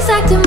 always acting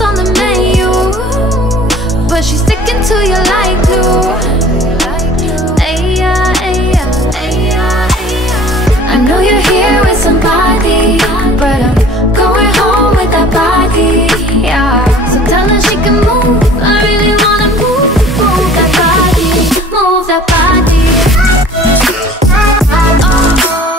on the menu But she's sticking to you like glue.